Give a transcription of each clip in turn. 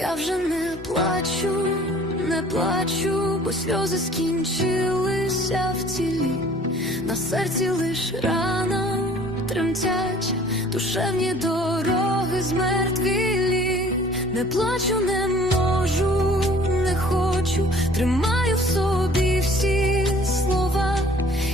я вже не плачу, не плачу, бо сльози скінчилися в тілі, на серці лиш рана тремтяча, душевні дороги змертвілі, не плачу, не можу, не хочу, тримаю в собі всі слова,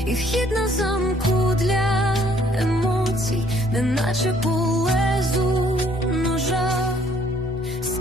і вхід на замку для емоцій, неначе поле.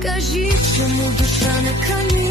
Скажіть, чому душа не камінь?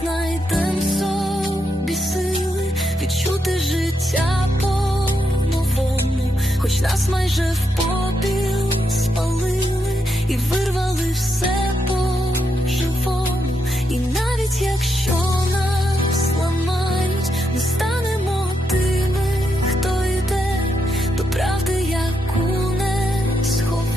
знайдем собі сили відчути життя по-новому, хоч нас майже в